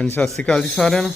ਹਾਂਜੀ, ਸਤਿ ਸ਼੍ਰੀ ਅਕਾਲ ਜੀ ਸਾਰਿਆਂ ਨੂੰ।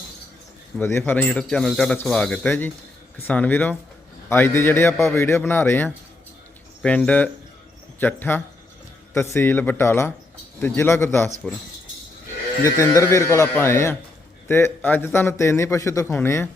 ਵਧੀਆ ਫਾਰਮ YouTube ਚੈਨਲ ਤੁਹਾਡਾ ਸਵਾਗਤ ਹੈ ਜੀ। ਕਿਸਾਨ ਵੀਰੋ, ਅੱਜ ਦੀ ਜਿਹੜੀ ਆਪਾਂ ਵੀਡੀਓ ਬਣਾ ਰਹੇ ਹਾਂ, ਪਿੰਡ ਚੱਠਾ, ਤਹਿਸੀਲ ਬਟਾਲਾ ਤੇ ਜ਼ਿਲ੍ਹਾ ਗੁਰਦਾਸਪੁਰ। ਜਤਿੰਦਰ ਵੀਰ ਕੋਲ ਆਪਾਂ ਆਏ ਆ ਤੇ ਅੱਜ ਤੁਹਾਨੂੰ ਤਿੰਨ ਹੀ ਪਸ਼ੂ ਦਿਖਾਉਣੇ ਆ।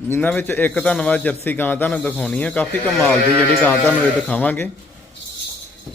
ਜਿਨ੍ਹਾਂ ਵਿੱਚ ਇੱਕ ਧੰਨਵਾਦ ਜਰਸੀ ਗਾਂ ਤੁਹਾਨੂੰ ਦਿਖਾਉਣੀ ਹੈ ਕਾਫੀ ਕਮਾਲ ਦੀ ਜਿਹੜੀ ਗਾਂ ਤੁਹਾਨੂੰ ਇਹ ਦਿਖਾਵਾਂਗੇ।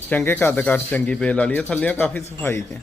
ਚੰਗੇ ਕੱਦ ਕੱਟ ਚੰਗੀ ਬੇਲ ਵਾਲੀ ਹੈ ਥੱਲੇ ਕਾਫੀ ਸਫ਼ਾਈ ਤੇ।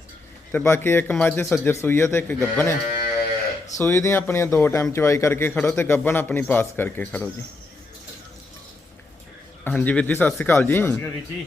ਤੇ ਬਾਕੀ ਇੱਕ ਮੱਝ ਸੱਜਰ ਸੂਈ ਹੈ ਤੇ ਇੱਕ ਗੱਬਨ ਹੈ ਸੂਈ ਦੀਆਂ ਆਪਣੀਆਂ ਦੋ ਟਾਈਮ ਚਵਾਈ ਕਰਕੇ ਖੜੋ ਤੇ ਗੱਬਨ ਆਪਣੀ ਪਾਸ ਕਰਕੇ ਖੜੋ ਜੀ। ਹਾਂਜੀ ਵੀਰ ਜੀ। ਸਤਿ ਸ਼੍ਰੀ ਅਕਾਲ ਜੀ ਵੀਰ ਜੀ।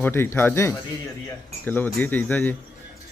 ਹੋ ਠੀਕ ਠਾਕ ਜੀ? ਵਧੀਆ ਜੀ ਵਧੀਆ। ਚਲੋ ਵਧੀਆ ਚਾਹੀਦਾ ਜੀ।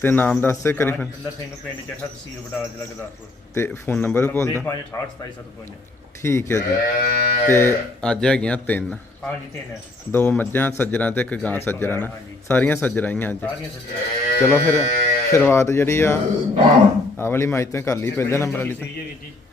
ਤੇ ਨਾਮ ਦੱਸ ਦੇ ਕਰੀ ਫਿਰ। ਪਿੰਡ ਸਿੰਘ ਪਿੰਡ ਚੱਠਾ ਤਹਿਸੀਲ ਬਟਾਲਾ ਜ਼ਿਲ੍ਹਾ ਗੁਰਦਾਸਪੁਰ। ਤੇ ਫੋਨ ਨੰਬਰ ਵੀ ਬੋਲਦਾ 5682755 ਠੀਕ ਹੈ ਜੀ। ਤੇ ਅੱਜ ਹੈਗੀਆਂ ਤਿੰਨ। ਹਾਂ ਜੀ ਤਿੰਨ। ਦੋ ਮੱਝਾਂ ਸੱਜਰਾਂ ਤੇ ਇੱਕ ਗਾਂ ਸੱਜਰਾਂ ਨਾ ਸਾਰੀਆਂ ਸੱਜਰਾਂ ਹੀ ਆ ਅੱਜ। ਸਾਰੀਆਂ ਸੱਜੀਆਂ ਚਲੋ ਫਿਰ ਸ਼ੁਰੂਆਤ ਜਿਹੜੀ ਆ ਆ ਵਾਲੀ ਮਾਈ ਤੋਂ ਕਰ ਲਈ ਪਹਿਲੇ ਨੰਬਰ ਵਾਲੀ ਤੋਂ।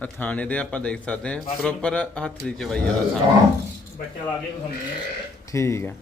ਆਹ ਥਾਣੇ ਦੇ ਆਪਾਂ ਦੇਖ ਸਕਦੇ ਹਾਂ ਪ੍ਰੋਪਰ ਹੱਥ ਦੀ ਚਵਾਈ ਵਾਲਾ ਥਾਣਾ। ਬੱਚਾ ਲਾ ਕੇ ਵਿਖਾਉਂਦੇ ਆ ਠੀਕ ਹੈ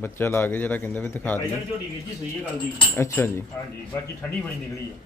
ਬੱਚਾ ਲਾ ਕੇ ਜਿਹੜਾ ਕਹਿੰਦੇ ਵੀ ਦਿਖਾ ਪਹਿਲਾਂ ਦਈਏ। ਝੋਟੀ ਵੀਰ ਜੀ ਸਹੀ ਹੈ ਗੱਲ ਦੀ ਅੱਛਾ ਜੀ। ਹਾਂ ਜੀ ਬਾਕੀ ਠੰਡੀ ਬੜੀ ਨਿਕਲੀ ਹੈ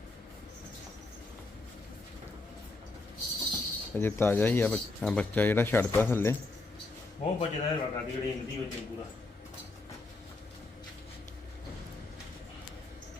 ਅਜੇ ਤਾਜ਼ਾ ਹੀ ਆ ਬੱਚਾ ਬੱਚਾ ਜਿਹੜਾ ਛੱਡਦਾ ਥੱਲੇ। ਬਹੁਤ ਬੱਚੇ ਦਾ ਰਗਾ ਦੀ ਜਿਹੜੀ ਇੰਗਦੀ ਵਿੱਚ ਪੂਰਾ।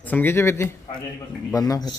ਸਮਝੀ ਜੀ ਵੀਰ ਜੀ? ਹਾਂ ਜੀ ਬਸ ਵੀ। ਬੰਨਾ ਫਿਰ।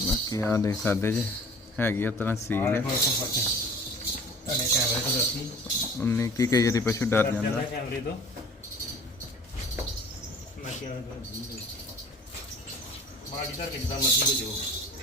ਬਾਕੀ ਆ ਦੇਖ ਸਕਦੇ ਜੀ ਹੈਗੀ ਆ ਤਰ੍ਹਾਂ ਸੀਲ। ਹਾਂ ਹੈ ਦੇਖੋ ਦੇਖੋ ਬੱਚੇ। ਅਨੇ ਕੈਮਰੇ ਤੋਂ ਦੱਸੀ। ਉਹਨੇ ਕੀ ਕਈ ਵਾਰੀ ਪਸ਼ੂ ਡਰ ਜਾਂਦਾ। ਜਾਂਦਾ ਕੈਮਰੇ ਤੋਂ। ਮੈਂ ਕਿਹਾ ਮਾੜੀ ਮਰਜ਼ੀ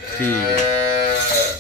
ਠੀਕ। ਹੈ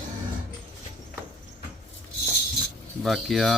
ਬਾਕੀ ਆ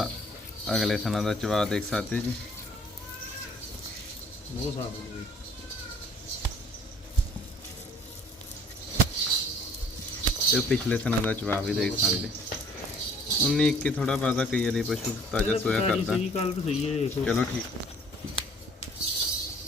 ਅਗਲੇ ਥਣਾ ਦਾ ਚਵਾ ਦੇਖ ਸਕਦੇ ਜੀ। ਮੂੰਹ ਸਾਫ਼ ਹੋ ਗਈ ਤੇ ਪਿਛਲੇ ਥਣਾ ਦਾ ਚਵਾ ਵੀ ਦੇਖ ਸਕਦੇ। 19 21 ਥੋੜਾ ਬਾਜ਼ਾ ਕਈ ਵਾਰੀ ਪਸ਼ੂ ਤਾਜ਼ਾ ਸੋਇਆ ਕਰਦਾ। ਸਹੀ ਗੱਲ ਤਾਂ ਸਹੀ ਹੈ ਦੇਖੋ। ਚਲੋ ਠੀਕ।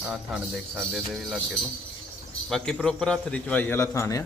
ਆ ਥਣ ਦੇਖ ਸਕਦੇ ਤੇ ਵੀ ਲੱਗੇ ਤੋਂ। ਬਾਕੀ ਪ੍ਰੋਪਰ ਹੱਥ ਦੀ ਚਵਾਈ ਵਾਲਾ ਥਾਣ ਆ।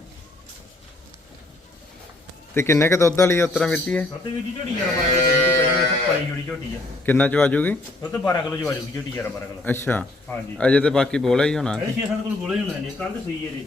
ਤੇ ਕਿੰਨੇ ਕ ਦੁੱਧ ਵਾਲੀ ਉਤਰਾ ਮਿਰਤੀ ਹੈ ਦੁੱਧ ਵੀ ਦੀ ਝੋਟੀ ਯਾਰ ਬਾਰਾਂ ਕਿਲੋ ਦੀ ਪਹਿਲਾਂ ਇੱਥੇ ਪਾਈ ਜੁੜੀ ਝੋਟੀ ਆ। ਕਿੰਨਾ ਚਵਾ ਜੂਗੀ ਦੁੱਧ 12 ਕਿਲੋ ਜਵਾ ਜੂਗੀ ਝੋਟੀ ਯਾਰ 12 ਕਿਲੋ। ਅੱਛਾ। ਹਾਂਜੀ। ਅਜੇ ਤੇ ਬਾਕੀ ਬੋਲਾ ਹੀ ਹੋਣਾ। ਇਹ 6-7 ਕਿਲੋ ਗੋਲੇ ਹੀ ਲੈਣੇ ਕੱਲ ਤੇ ਹੈ ਜੀ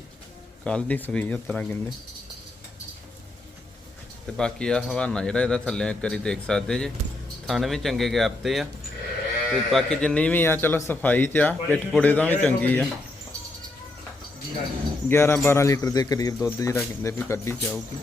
ਕੱਲ ਦੀ ਸਵੀ ਉਤਰਾ ਕਹਿੰਦੇ। ਤੇ ਬਾਕੀ ਆ ਹਵਾਨਾ ਜਿਹੜਾ ਇਹਦਾ ਥੱਲੇ ਇੱਕ ਵਾਰੀ ਦੇਖ ਸਕਦੇ ਜੇ। ਥਣ ਵੀ ਚੰਗੇ ਗੈਪ ਤੇ ਆ। ਤੇ ਬਾਕੀ ਜਿੰਨੀ ਵੀ ਆ ਚਲੋ ਸਫ਼ਾਈ ਚ ਆ ਪਿੱਠ ਪੁੜੇ ਦਾ ਵੀ ਚੰਗੀ ਆ। 11 12 ਲੀਟਰ ਦੇ ਕਰੀਬ ਦੁੱਧ ਜਿਹੜਾ ਕਹਿੰਦੇ ਵੀ ਕੱਢੀ ਜਾਊਗੀ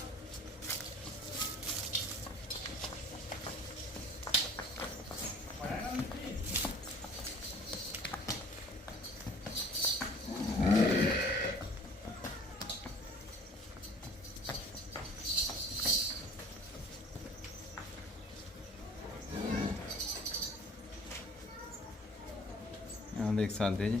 ਆ ਦੇਖ ਸਕਦੇ ਜੀ।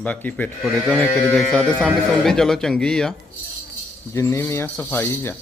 ਬਾਕੀ ਪਿੱਠ ਪੁੜੇ ਤੋਂ ਵਾਰੀ ਦੇਖ ਸਕਦੇ ਸਾਂਭੀ ਸੁੰਭੀ ਚਲੋ ਚੰਗੀ ਆ। ਜਿੰਨੀ ਵੀ ਆ ਸਫ਼ਾਈ ਆ।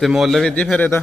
ਤੇ ਮੁੱਲ ਵੀ ਜੀ ਫਿਰ ਇਹਦਾ?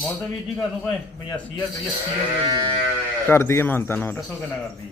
ਮੁੱਲ ਤਾਂ ਵੀਰ ਜੀ ਕਰ ਦੋ ਭਾਵੇਂ 85000 ਕਰੀਏ 80000 ਕਰ ਦਈਏ ਮਾਨਤਾ ਨਾਲ। ਦੱਸੋ ਕਿੰਨਾ ਕਰਦੀ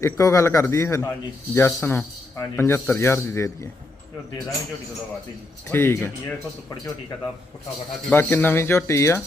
ਇੱਕੋ ਗੱਲ ਕਰ ਦਈਏ ਫਿਰ। ਹਾਂਜੀ। ਜੈਸ ਨੂੰ ਹਾਂਜੀ। 75000 ਦੀ ਦੇ ਦਈਏ। ਜੋ ਦੇ ਦਾਂਗੇ ਝੋਟੀ ਤੋਂ ਵਾਤੀ ਜੀ ਠੀਕ ਹੈ। ਝੋਟੀ ਹੈ ਦੇਖੋ ਤੁੱਪੜ ਝੋਟੀ ਕਦਾ ਪੁੱਠਾ ਪਠਾ ਬਾਕੀ ਨਵੀਂ ਝੋਟੀ ਆ।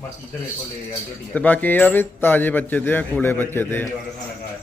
ਬਾਕੀ ਇਧਰ ਵੇਖੋ ਲੈ ਆ ਝੋਟੀ ਤੇ ਬਾਕੀ ਇਹ ਆ ਵੀ ਤਾਜ਼ੇ ਬੱਚੇ ਦੇ ਆ ਕੂਲੇ ਬੱਚੇ ਦੇ ਆ।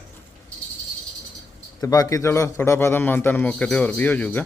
ਤੇ ਬਾਕੀ ਚਲੋ ਥੋੜਾ ਬਹੁਤਾ ਮਾਨਤਨ ਮੌਕੇ ਤੇ ਹੋਰ ਵੀ ਹੋ ਜਾਊਗਾ।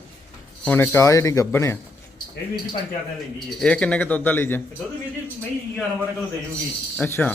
ਹੁਣ ਇੱਕ ਆ ਜਿਹੜੀ ਗੱਬਣ ਆ ਇਹ ਵੀ ਜੀ ਪੰਜ ਚਾਰ ਦਿਨ ਲੈਂਦੀ ਹੈ। ਇਹ ਕਿੰਨੇ ਕ ਦੁੱਧ ਵਾਲੀ ਜੇ? ਦੁੱਧ ਵੀਰ ਜੀ ਮਹੀਂ 11 ਵਾਰ ਕਿਲੋ ਦੇ ਜੂਗੀ। ਅੱਛਾ।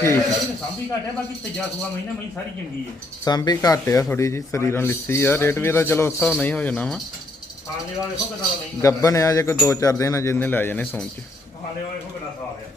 ਠੀਕ ਹੈ ਸਾਂਭੀ ਘੱਟ ਹੈ ਬਾਕੀ ਤੀਜਾ ਸੂਆ ਮਹੀਨਾ ਮਹੀਂ ਸਾਰੀ ਚੰਗੀ ਹੈ। ਸਾਂਭੀ ਘੱਟ ਆ ਥੋੜੀ ਜੀ ਸਰੀਰਾਂ ਲਿੱਸੀ ਆ। ਰੇਟ ਵੀ ਇਹਦਾ ਚਲੋ ਉਸ ਨਹੀਂ ਹੋ ਜਾਣਾ ਵਾ। ਗੱਬਨ ਆ ਜੇ ਕੋਈ 2-4 ਦਿਨ ਜਿੰਨੇ ਲੈ ਜਾਣੇ ਸੌਂ ਚ। ਖਾਣੇ ਵਾਲਾ ਦੇਖੋ ਕਿੰਨਾ ਸਾਫ਼ ਹੈ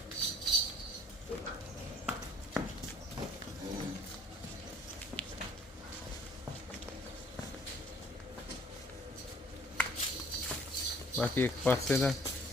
ਬਾਕੀ ਇੱਕ ਪਾਸੇ ਦਾ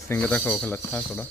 ਸਿੰਘ ਦਾ ਖੋਖ ਲੱਥਾ ਥੋੜਾ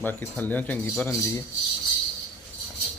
ਬਾਕੀ ਥੱਲਿਓਂ ਚੰਗੀ ਭਰਨ ਦੀ ਹੈ।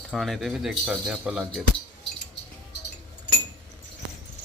ਥਾਣੇ ਤੇ ਵੀ ਦੇਖ ਸਕਦੇ ਆਪਾਂ ਲਾਗੇ।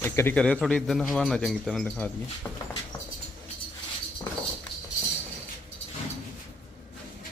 ਇੱਕ ਵਾਰੀ ਕਰਿਓ ਥੋੜੀ ਇਦਾਂ ਹਵਾਨਾ ਚੰਗੀ ਤਰ੍ਹਾਂ ਦਿਖਾ ਦਈਏ।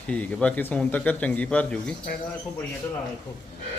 ਠੀਕ ਹੈ ਬਾਕੀ ਸੂਨ ਤੱਕ ਚੰਗੀ ਭਰ ਜੂਗੀ। ਇਹਦਾ ਦੇਖੋ ਬੜੀਆਂ ਢਲਾਂ ਦੇਖੋ।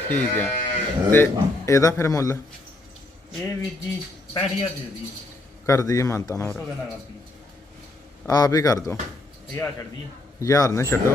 ਠੀਕ ਹੈ ਤੇ ਇਹਦਾ ਫਿਰ ਮੁੱਲ? ਇਹ ਵੀਰ ਜੀ 65000 ਦੀ ਦੀ ਕਰ ਦਈਏ ਮੰਨਤਾ ਨਾ ਹੋਰ। ਆਪ ਹੀ ਕਰ ਦੋ ਇਹ ਆ ਛੱਡਦੀ ਹਜ਼ਾਰ ਨਾ ਛੱਡੋ।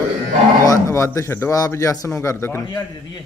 ਵੱਧ- ਵੱਧ ਛੱਡੋ। ਆਪ ਜੱਸ ਨੂੰ ਕਰ ਦੋ ਕਿੰਨੀ। 5000 ਦੀ ਦੇ ਦਈਏ।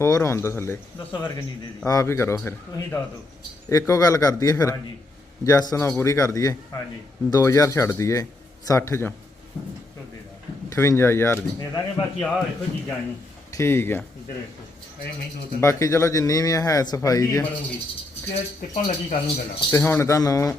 ਹੋਰ ਆਉਣ ਦੋ ਥੱਲੇ। ਦੱਸੋ ਫਿਰ ਕਿੰਨੀ ਦੇ ਦੀ ਆਪ ਹੀ ਕਰੋ ਫਿਰ। ਤੁਸੀਂ ਦੱਸ ਦਿਓ। ਇੱਕੋ ਗੱਲ ਕਰ ਦਈਏ ਫਿਰ। ਹਾਂਜੀ। ਜੱਸ ਨੂੰ ਪੂਰੀ ਕਰ ਦਈਏ। ਹਾਂਜੀ। 2000 ਛੱਡ ਦਈਏ। 60 ਚੋਂ। ਚੋ ਦੇ ਦਾਂ 58000 ਦੀ। ਦੇ ਦਾਂਗੇ। ਬਾਕੀ ਆ ਵੇਖੋ ਚੀਜ਼ਾਂ ਜੀ ਠੀਕ ਆ। ਇੱਧਰ ਵੇਖੋ। ਇਹ ਨਹੀਂ ਦੋ ਤਿੰਨ ਬਾਕੀ ਚਲੋ ਜਿੰਨੀ ਵੀ ਹੈ ਸਫ਼ਾਈ ਜੀ ਬਣੂਗੀ। ਤੇ ਟਿੱਪਣ ਲੱਗੀ ਕੱਲ ਨੂੰ ਗੱਲਾਂ। ਤੇ ਹੁਣ ਤੁਹਾਨੂੰ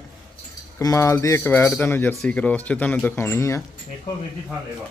ਕਮਾਲ ਦੀ ਇੱਕ ਵੈਡ ਤੁਹਾਨੂੰ ਜਰਸੀ ਕ੍ਰੋਸ ਚ ਤੁਹਾਨੂੰ ਦਿਖਾਉਣੀ ਆ। ਦੇਖੋ ਵੀਰ ਜੀ ਥਾਂ ਲੈਵਾ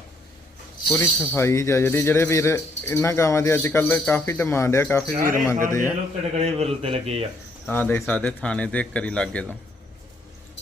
ਪੂਰੀ ਸਫ਼ਾਈ ਜਾਂ ਜਿਹੜੀ ਜਿਹੜੇ ਵੀਰ ਇਹਨਾਂ ਗਾਵਾਂ ਦੀ ਅੱਜ ਕੱਲ ਕਾਫੀ ਡਿਮਾਂਡ ਆ ਕਾਫੀ ਵੀਰ ਮੰਗਦੇ ਆ। ਲੋਕ ਕਿਹੜੇ ਵਿਰਲ ਤੇ ਲੱਗੇ ਆ। ਆ ਦੇਖ ਸਕਦੇ ਥਾਣੇ ਤੇ ਕਰੀ ਲੱਗੇ ਤੋਂ।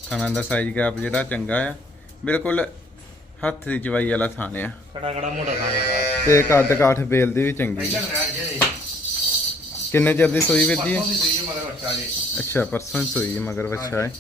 ਥਾਣਾ ਦਾ ਸਾਈਜ਼ ਗੈਪ ਜਿਹੜਾ ਚੰਗਾ ਆ। ਬਿਲਕੁਲ ਹੱਥ ਦੀ ਚਵਾਈ ਵਾਲਾ ਥਾਣੇ ਆ। ਕੜਾ ਕੜਾ ਮੋਟਾ ਥਾਂ ਲਗਾ ਤੇ ਕੱਦ ਕਾਠ ਬੇਲ ਦੀ ਵੀ ਚੰਗੀ ਆ। ਕਿੰਨੇ ਚਿਰ ਦੀ ਸੂਈ ਵੀਰ ਜੀ? ਅੱਛਾ ਪਰਸੋਂ ਹੀ ਸੂਈ ਹੈ ਮਗਰ ਬੱਚਾ ਹੈ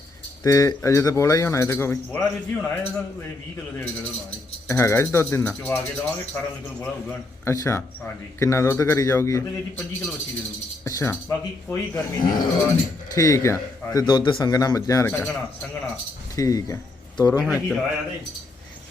ਤੇ ਅਜੇ ਤਾਂ ਬੋਲਾ ਹੀ ਹੋਣਾ ਇਹਦੇ ਕੋਲ ਵੀ। ਬੋਲਾ ਵੀਰ ਜੀ ਹੋਣਾ ਇਹ ਤਾਂ 20 ਕਿਲੋ ਦੇ ਕਿਲੋ ਹੋਣਾ ਜੀ। ਹੈਗਾ ਜੀ ਦੁੱਧ ਦਿਨਾ ਚਵਾ ਕੇ ਦਵਾਂਗੇ 18 ਕਿਲੋ ਬੋਲਾ ਹੋਊਗਾ। ਅੱਛਾ। ਹਾਂਜੀ। ਕਿੰਨਾ ਦੁੱਧ ਕਰੀ ਜਾਊਗੀ? ਇਹ? ਵਿੱਚ 25 ਕਿਲੋ ਬੱਚੀ ਦੇ ਦੂਗੀ ਅੱਛਾ। ਬਾਕੀ ਕੋਈ ਗਰਮੀ ਦੀ ਪਰਵਾਹ ਨਹੀਂ। ਠੀਕ ਆ। ਤੇ ਦੁੱਧ ਸੰਗਣਾ ਮੱਝਾਂ ਰਗਾ ਸੰਗਣਾ ਸੰਗਣਾ ਠੀਕ ਹੈ ਤੋਰੋ ਹਾਂ ਇਹ ਇੱਕ।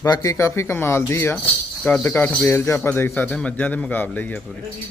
ਬਾਕੀ ਕਾਫੀ ਕਮਾਲ ਦੀ ਆ। ਕੱਦ ਕਾਠ ਬੇਲ ਚ ਆਪਾਂ ਦੇਖ ਸਕਦੇ ਮੱਝਾਂ ਦੇ ਮੁਕਾਬਲੇ ਹੀ ਆ ਪੂਰੀ। ਇਹਦੇ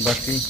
ਬਾਕੀ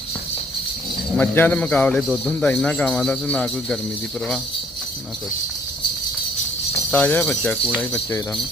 ਮੱਝਾਂ ਦੇ ਮੁਕਾਬਲੇ ਦੁੱਧ ਹੁੰਦਾ, ਇਹਨਾਂ ਗਾਵਾਂ ਦਾ ਤੇ ਨਾ ਕੋਈ ਗਰਮੀ ਦੀ ਪਰਵਾਹ, ਨਾ ਕੁਛ। ਤਾਜ਼ਾ ਬੱਚਾ ਕੂਲਾ ਹੀ ਬੱਚਾ ਇਹਦਾ। ਵੀ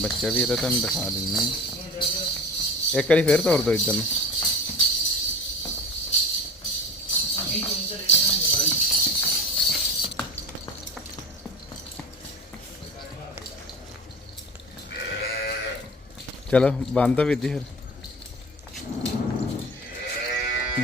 ਬੱਚਾ ਵੀ ਇਹਦਾ ਤੁਹਾਨੂੰ ਦਿਖਾ ਦਿੰਦਾ। ਇੱਕ ਵਾਰੀ ਫੇਰ ਤੋਰ ਦੋ ਇਧਰ ਨੂੰ। ਚਲੋ, ਬੰਦ ਵੀਰ ਜੀ ਫਿਰ।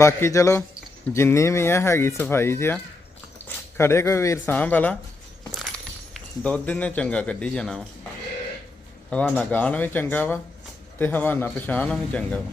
ਬਾਕੀ ਚਲੋ ਜਿੰਨੀ ਵੀ ਆ ਹੈਗੀ ਸਫ਼ਾਈ 'ਚ ਆ। ਖੜੇ ਕੋਈ ਵੀਰ ਸਾਂਭ ਵਾਲਾ। ਦੁੱਧ ਨੇ ਚੰਗਾ ਕੱਢੀ ਜਾਣਾ ਵਾ। ਹਵਾਨਾ ਗਾਣ ਵੀ ਚੰਗਾ ਵਾ ਤੇ ਹਵਾਨਾ ਪਛਾਣ ਵੀ ਚੰਗਾ ਵਾ।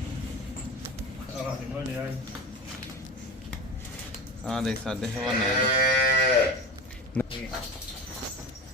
ਆਹ ਦੇਖ ਸਾਡੇ ਹਵਾਨਾ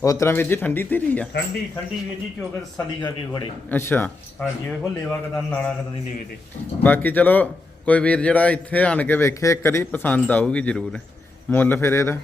ਉਹ ਤਰ੍ਹਾਂ ਵੀਰ ਜੀ ਠੰਡੀ ਧੀਰੀ ਆ? ਠੰਡੀ ਠੰਡੀ ਵੀਰ ਜੀ ਚੋਕ ਸਲੀ ਕਰਕੇ ਬੜੇ ਅੱਛਾ। ਹਾਂਜੀ ਵੇਖੋ ਲੇਵਾ ਕਦਮ ਨਾਣਾ ਕਦਮ ਦੀ ਲੇਵੇ ਤੇ। ਬਾਕੀ ਚਲੋ ਕੋਈ ਵੀਰ ਜਿਹੜਾ ਇੱਥੇ ਆਣ ਕੇ ਵੇਖੇ ਇੱਕ ਵਾਰੀ ਪਸੰਦ ਆਊਗੀ ਜ਼ਰੂਰ। ਮੁੱਲ ਫਿਰ ਇਹਦਾ?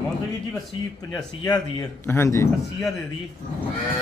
ਮੁੱਲ ਵੀਰ ਜੀ 80 85000 ਦੀ ਹੈ। ਹਾਂਜੀ। 80000 ਦੇ ਦੀ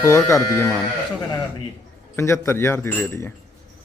ਹੋਰ ਕਰ ਦਈਏ ਮਾਨ। ਕਿੰਨਾ ਕਰ ਦਈਏ? 75000 ਦੀ ਦੇ ਦਈਏ।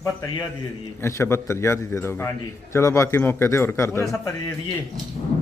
72000 ਦੀ ਦੇ ਦਈਏ। ਅੱਛਾ 72000 ਦੀ ਦੇ ਦੋਗੇ। ਹਾਂਜੀ। ਚਲੋ ਬਾਕੀ ਮੌਕੇ ਤੇ ਹੋਰ ਕਰ ਦੋ 70 ਦੀ ਦੇ ਦਈਏ।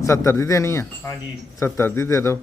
70 ਦੀ ਦੇਣੀ ਆ? ਹਾਂਜੀ। 70 ਦੀ ਦੇ ਦਿਓ।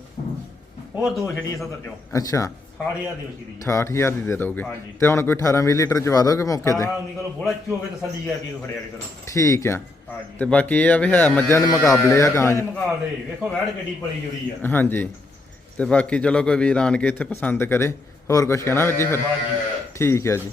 ਹੋਰ ਦੋ ਛੜੀਏ 70 ਚੋਂ। ਅੱਛਾ। 68000 ਦੀ ਉਸੀ ਦੀ 68000 ਦੀ ਦੇ ਦੋਗੇ। ਹਾਂਜੀ। ਤੇ ਹੁਣ ਕੋਈ 18 20 ਲੀਟਰ ਚਵਾ ਦੋਗੇ ਮੌਕੇ ਤੇ? ਹਾਂ ਉਹਨੀ ਕੋਲ ਬੋਲਾ ਚੋਵੇ ਤਸੱਲੀ ਕਰਕੇ ਖੜਿਆ ਕਰੋ। ਠੀਕ ਆ। ਹਾਂਜੀ। ਤੇ ਬਾਕੀ ਇਹ ਆ ਵੀ ਹੈ ਮੱਝਾਂ ਦੇ ਮੁਕਾਬਲੇ ਆ ਗਾਂ ਦੇ ਮੁਕਾਬਲੇ ਵੇਖੋ ਵੈੜ ਗੱਡੀ ਪਲੀ ਜੁੜੀ ਆ। ਹਾਂਜੀ। ਤੇ ਬਾਕੀ ਚਲੋ ਕੋਈ ਵੀਰ ਆਣ ਕੇ ਇੱਥੇ ਪਸੰਦ ਕਰੇ। ਹੋਰ ਕੁਝ ਕਹਿਣਾ ਜੀ ਫਿਰ? ਹਾਂਜੀ। ਠੀਕ ਹੈ ਜੀ।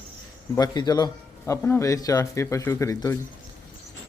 ਬਾਕੀ ਚਲੋ ਆਪਣਾ ਵੇਚ ਚਾਹ ਕੇ ਪਸ਼ੂ ਖਰੀਦੋ ਜੀ।